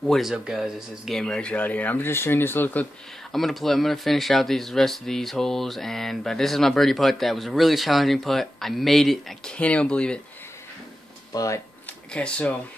What is up guys, this is Gamer X out here. I'm just showing this little clip. I'm gonna play I'm gonna finish out these rest of these holes and but this is my birdie putt. That was a really challenging putt. I made it. I can't even believe it. But okay, so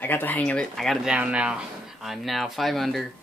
I got the hang of it. I got it down now. I'm now five under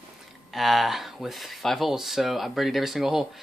uh, with five holes. So I birdied every single hole.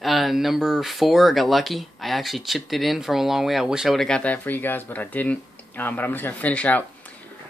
Uh, number four, I got lucky. I actually chipped it in from a long way. I wish I would have got that for you guys, but I didn't. Um, but I'm just gonna finish out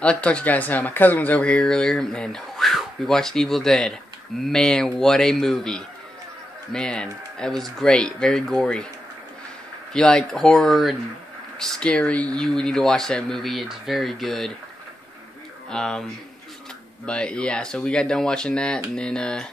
I like to talk to you guys. Uh, my cousin was over here earlier, and whew, we watched Evil Dead. Man, what a movie! Man, that was great. Very gory. If you like horror and scary, you need to watch that movie. It's very good. Um, but yeah, so we got done watching that, and then uh,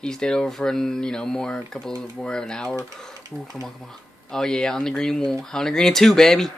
he stayed over for you know more, a couple more of an hour. Ooh, come on, come on. Oh yeah, on the green wall, on the green two, baby.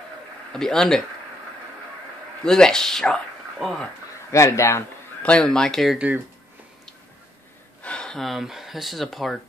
I'll be under. Look at that shot. I got it down. Playing with my character. Um, this is a part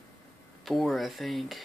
four, I think.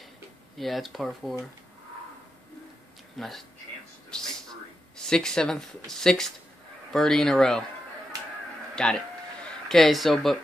Yeah, it's part four. My sixth, seventh, sixth birdie in a row. Got it. Okay, so but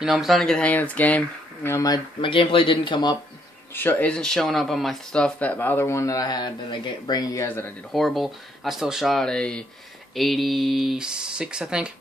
you know I'm starting to get hang of this game. You know my my gameplay didn't come up, show, isn't showing up on my stuff. That other one that I had that I get bring you guys that I did horrible. I still shot a 86, I think.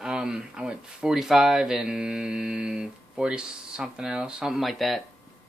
Um, I went 45 and 40 something else, something like that.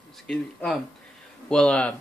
Excuse me. Um, well, uh,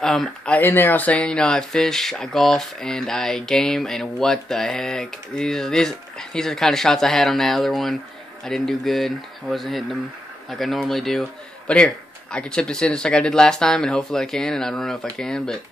um, I, in there I was saying, you know, I fish, I golf, and I game, and what the heck? These, these, these are the kind of shots I had on that other one. I didn't do good. I wasn't hitting them like I normally do. But here, I can chip this in just like I did last time, and hopefully I can, and I don't know if I can, but,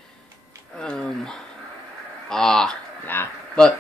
um... Ah, nah. But,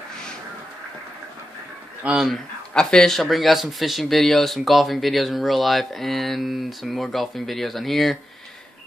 um, I fish. I'll bring you guys some fishing videos, some golfing videos in real life, and some more golfing videos on here.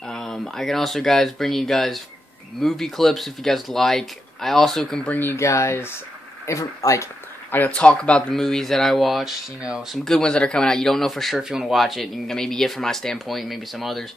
Um, I can also, guys, bring you guys movie clips if you guys like. I also can bring you guys, if like, I gotta talk about the movies that I watched. You know, some good ones that are coming out. You don't know for sure if you want to watch it. You can maybe get from my standpoint, maybe some others.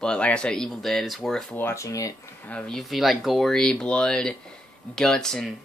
But like I said, Evil Dead is worth watching it. Uh, if you feel like gory, blood, guts and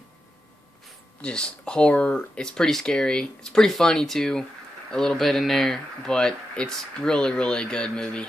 just horror. It's pretty scary. It's pretty funny too, a little bit in there, but it's really, really a good movie.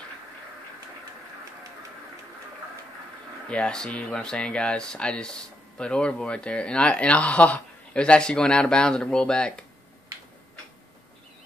Yeah, see what I'm saying, guys? I just put horrible right there, and I and oh, it was actually going out of bounds and a roll back.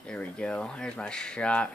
There we go. There's my shot.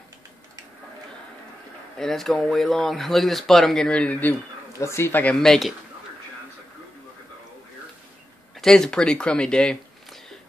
And that's going way long. Look at this putt I'm getting ready to do. Let's see if I can make it. Today's a pretty crummy day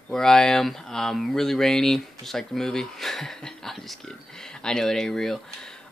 where I am. Um, really rainy, just like the movie. I'm just kidding. I know it ain't real.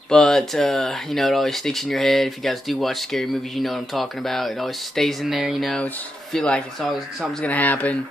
But, uh, you know, it always sticks in your head. If you guys do watch scary movies, you know what I'm talking about. It always stays in there, you know. It's feel like it's always something's going to happen.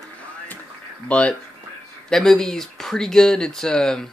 But that movie is pretty good. It's um,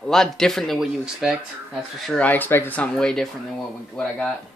a lot different than what you expect. That's for sure. I expected something way different than what we, what I got.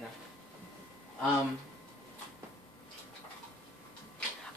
Yeah. Um,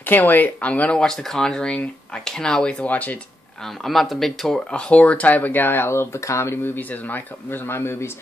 can't wait. I'm gonna watch The Conjuring. I cannot wait to watch it. Um, I'm not the big horror type of guy. I love the comedy movies. Those are my those are my movies.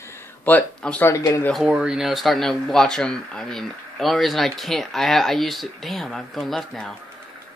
But I'm starting to get into horror. You know, starting to watch them. I mean, the only reason I can't, I ha- I used to. Damn, I'm going left now.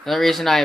The only reason I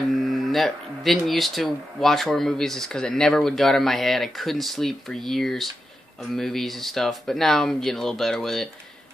didn't used to watch horror movies is because it never would go out of my head. I couldn't sleep for years of movies and stuff. But now I'm getting a little better with it.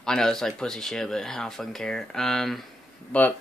I know it's like pussy shit, but I don't fucking care. Um, but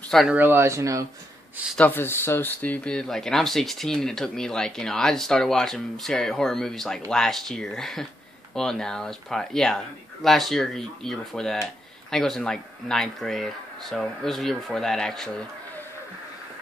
starting to realize, you know, stuff is so stupid. Like, and I'm 16, and it took me like, you know, I just started watching scary horror movies like last year. well, now it's probably yeah, last year, year before that. I think it was in like ninth grade, so it was a year before that actually.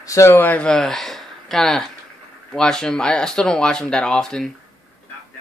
So I've uh, kind of watched them. I, I still don't watch them that often.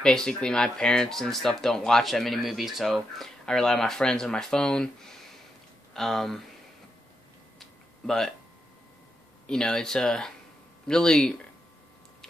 Basically, my parents and stuff don't watch that many movies, so I rely on my friends on my phone. Um, but you know, it's a really,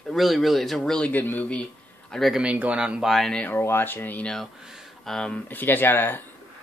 really, really, it's a really good movie. I'd recommend going out and buying it or watching it. You know, um, if you guys got a,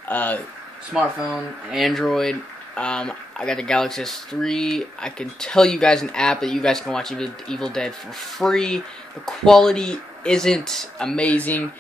a smartphone, Android, um, I got the Galaxy S3. I can tell you guys an app that you guys can watch Evil Dead for free. The quality isn't amazing,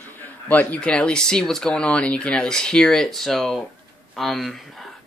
but you can at least see what's going on and you can at least hear it. So, um,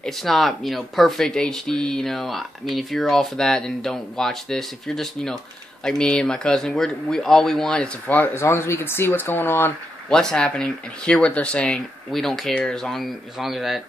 it's not you know perfect HD. You know, I mean, if you're all for that, then don't watch this. If you're just you know like me and my cousin, we're we all we want is as long as we can see what's going on, what's happening, and hear what they're saying. We don't care as long as long as that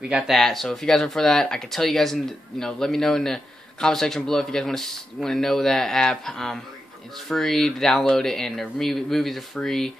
we got that. So if you guys are for that, I can tell you guys in you know let me know in the comment section below if you guys want to want to know that app. Um, it's free to download it, and the movies are free.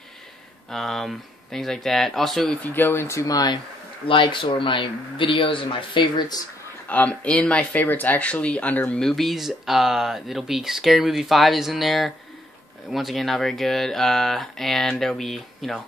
Um, things like that. Also, if you go into my likes or my videos and my favorites, um, in my favorites, actually under movies, uh, it'll be Scary Movie Five is in there. Once again, not very good. Uh, and there'll be, you know,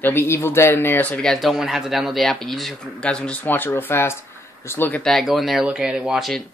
there'll be Evil Dead in there. So if you guys don't want to have to download the app, but you just guys can just watch it real fast, just look at that, go in there, look at it, watch it,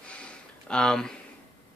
um,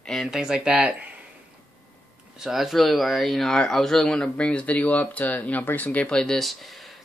and things like that. So that's really why you know I, I, was really wanting to bring this video up to you know bring some gameplay to this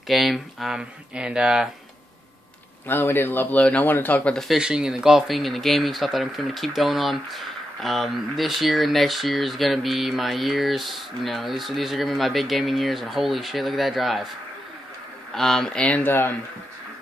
game, um, and uh, well, we didn't upload. And I want to talk about the fishing and the golfing and the gaming stuff that I'm going to keep going on. Um, this year and next year is going to be my years. You know, these these are going to be my big gaming years. And holy shit, look at that drive. Um, and um,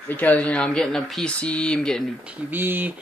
because you know I'm getting a PC, I'm getting a new TV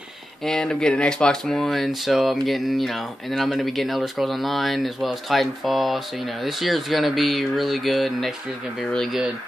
and I'm getting an Xbox One, so I'm getting, you know, and then I'm going to be getting Elder Scrolls Online as well as Titanfall. So, you know, this year is going to be really good, and next year is going to be really good.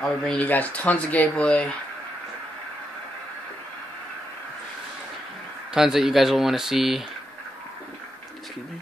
I'll be bringing you guys tons of gameplay. Tons that you guys will want to see. Excuse me.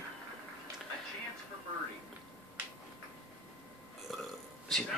Excuse me.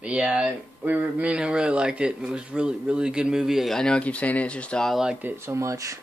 But yeah, we were, me and him really liked it. It was really, really good movie. I know I keep saying it, it's just I liked it so much.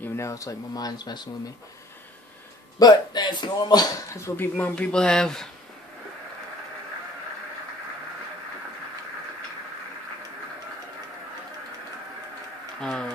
Even though it's like my mind's messing with me. But that's normal. That's what people, people have. Uh,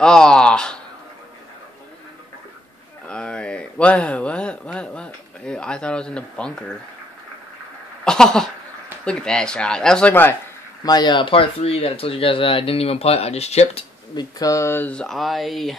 ah. Alright. What? What? What? What? I thought I was in the bunker. Oh, look at that shot. That was like my my uh, part three that I told you guys that I didn't even putt. I just chipped because I,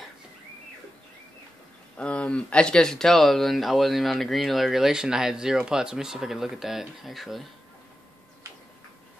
um, as you guys can tell, I wasn't, I wasn't even on the green regulation. I had zero putts. Let me see if I can look at that actually.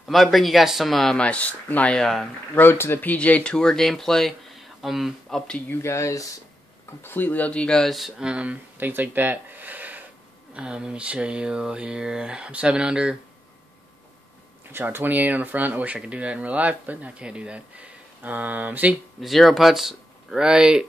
I might bring you guys some uh, my my uh, road to the PGA Tour gameplay. Um, up to you guys, completely up to you guys. Um, things like that. Um, let me show you here. I'm 7 under. Shot 28 on the front. I wish I could do that in real life, but I can't do that. Um, see? Zero putts right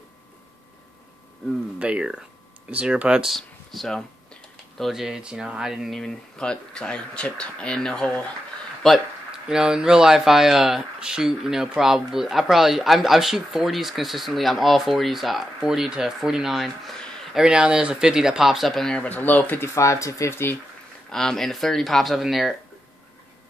there. Zero putts. So, you, it's, you know, I didn't even putt because I chipped in the hole. But, you know, in real life, I uh, shoot, you know, probably, I probably, I'm, I shoot 40s consistently. I'm all 40s, uh, 40 to 49. Every now and then there's a 50 that pops up in there, but it's a low 55 to 50. Um, and a 30 pops up in there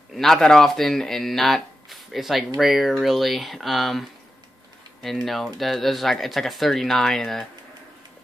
not that often and not it's like rare really um, and no there's like it's like a 39 and a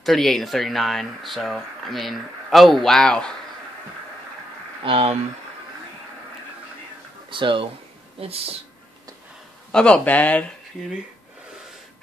38 and a 39 so I mean oh wow um so it's I'm not bad excuse me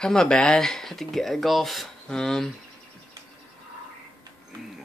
I'm not bad at the golf um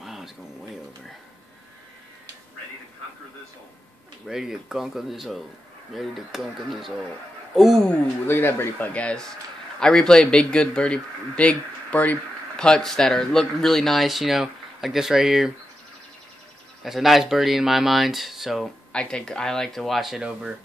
Wow, it's going way over. Ready to conquer this hole. Ready to conquer this hole. Ready to conquer this hole. Ooh, look at that birdie putt, guys. I replay big, good birdie, big birdie putts that are look really nice. You know, like this right here. That's a nice birdie in my mind. So I think I like to watch it over.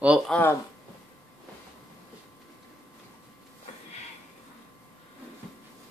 Well, um,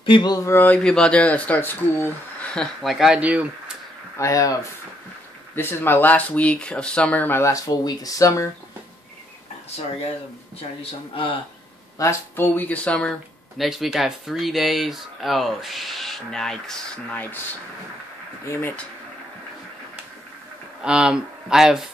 people for all you people out there that start school like I do. I have this is my last week of summer, my last full week of summer. Sorry guys, I'm trying to do something. Uh last full week of summer. Next week I have three days. Oh shnikes, snipes. Damn it. Um I have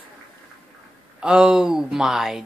Oh my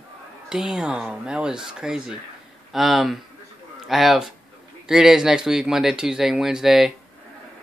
damn, that was crazy. Um I have Three days next week, Monday, Tuesday, and Wednesday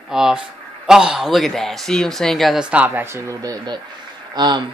off. Oh, look at that. See what I'm saying, guys? I stopped actually a little bit, but um,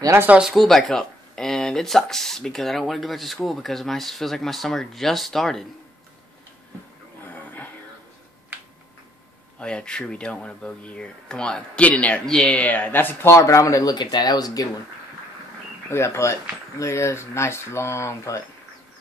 then I start school back up. And it sucks because I don't want to go back to school because my feels like my summer just started. Uh, oh yeah, true. We don't want a bogey here. Come on, get in there. Yeah, that's a par, but I'm gonna look at that. That was a good one. Look at that putt. Look at this nice long putt.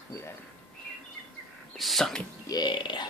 Look at that. Suck it. Yeah.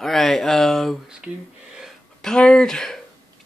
Alright, uh, excuse me. I'm tired.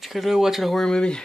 Just gonna watch a horror movie.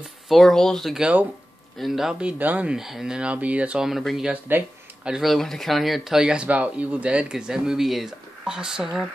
Four holes to go, and I'll be done. And then I'll be, that's all I'm gonna bring you guys today. I just really wanted to come on here and tell you guys about Evil Dead, because that movie is awesome.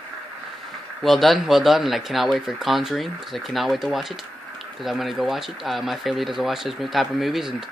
Well done, well done, and I cannot wait for Conjuring, because I cannot wait to watch it. Because I'm gonna go watch it. Uh, my family doesn't watch those type of movies, and,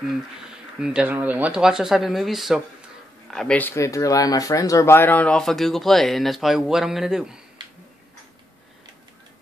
and doesn't really want to watch those type of movies, so I basically have to rely on my friends or buy it on off of Google Play, and that's probably what I'm gonna do.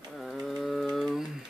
Um,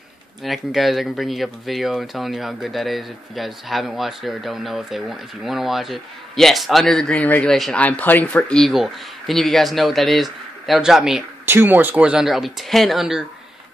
and I can, guys, I can bring you up a video and telling you how good that is if you guys haven't watched it or don't know if they want, if you want to watch it. Yes, under the green regulation, I'm putting for Eagle. If any of you guys know what that is, that'll drop me two more scores under. I'll be 10 under,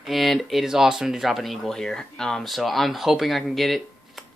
and it is awesome to drop an Eagle here. Um, so I'm hoping I can get it.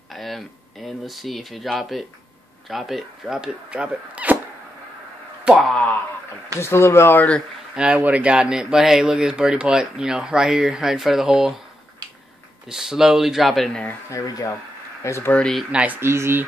Um, and let's see if you drop it. Drop it, drop it, drop it. Fuck! Just a little bit harder, and I would have gotten it. But hey, look at this birdie putt, you know, right here, right in front of the hole. Just slowly drop it in there. There we go. There's a birdie. Nice, easy.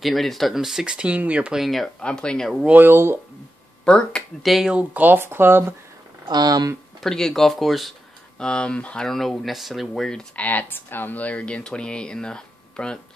Getting ready to start number 16. We are playing at, I'm playing at Royal Birkdale Golf Club. Um, pretty good golf course. Um, I don't know necessarily where it's at. Um, there again, 28 in the front.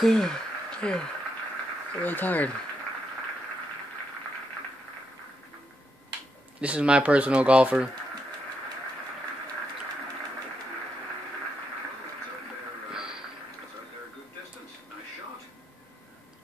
Good. Yeah. Really tired. This is my personal golfer.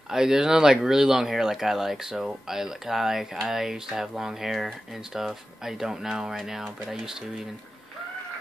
I there's no like really long hair like I like, so I like I like I used to have long hair and stuff. I don't now right now, but I used to even.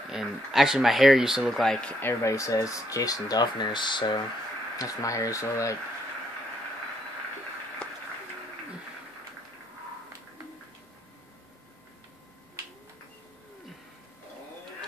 And actually, my hair used to look like everybody says Jason Dufner's, so that's what my hair used to like.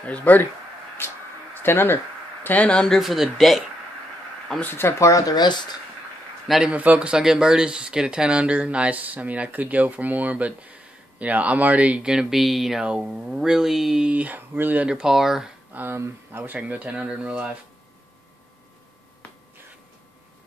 There's Birdie. It's 10 under. 10 under for the day. I'm just gonna try to par out the rest. Not even focus on getting birdies, just get a 10 under. Nice. I mean, I could go for more, but, you know, I'm already going to be, you know, really, really under par. Um, I wish I can go 10 under in real life.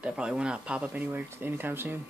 That probably will not pop up anywhere anytime soon.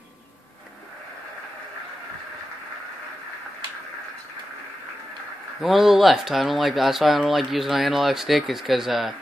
Going a little left. I don't like that's why I don't like using my analog stick is because uh,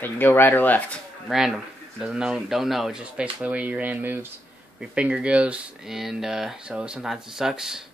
they can go right or left, random. Doesn't know, don't know. It's just basically where your hand moves, where your finger goes, and uh, so sometimes it sucks.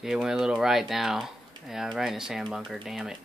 See, it went a little right now. Yeah, right in the sand bunker. Damn it,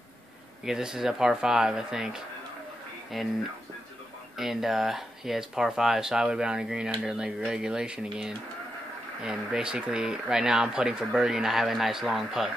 because this is a par five, I think, and and uh, yeah, it's par five, so I would have been on a green under like regulation again. And basically, right now I'm putting for birdie, and I have a nice long putt.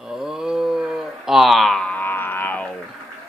Oh,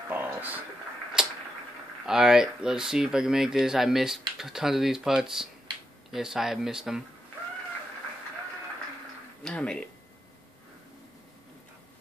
balls. Alright, let's see if I can make this. I missed tons of these putts. Yes, I have missed them. I made it.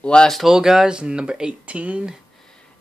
Last hole, guys, number 18.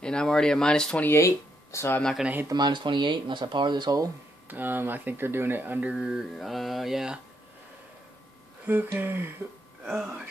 And I'm already at minus 28, so I'm not going to hit the minus 28 unless I par this hole. Um, I think they're doing it under, uh, yeah. Okay. Oh,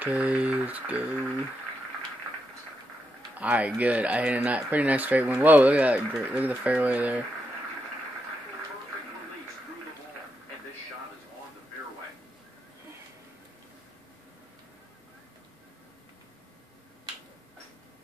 Okay, let's go. Alright, good. I hit a pretty nice straight one. Whoa, look at that. Look at the fairway there.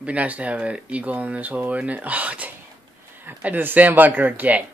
Be nice to have an eagle in this hole, wouldn't it? Oh, damn. I did a sand bunker again.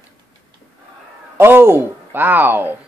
Oh, wow.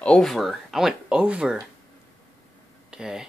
Over. I went over. Okay.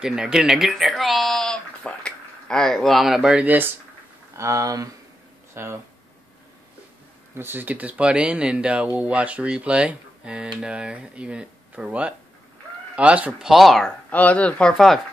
Get in there, get in there, get in there. Oh, fuck. Alright, well, I'm gonna birdie this. Um, so. let's just get this putt in, and uh, we'll watch the replay. And uh, even for what? Oh, that's for par. Oh, that's a par five.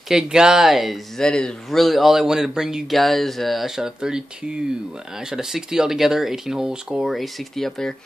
Okay, guys, that is really all I wanted to bring you guys. Uh, I shot a 32. I shot a 60 altogether, 18 hole score, a 60 up there.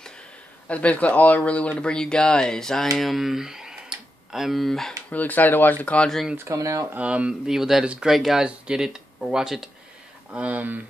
That's basically all I really wanted to bring you guys. I am, I'm really excited to watch The Conjuring that's coming out. Um, the Evil Dead is great, guys. Get it or watch it. Um,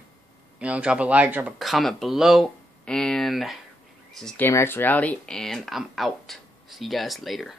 you know, drop a like, drop a comment below, and this is Gamer X Reality, and I'm out. See you guys later.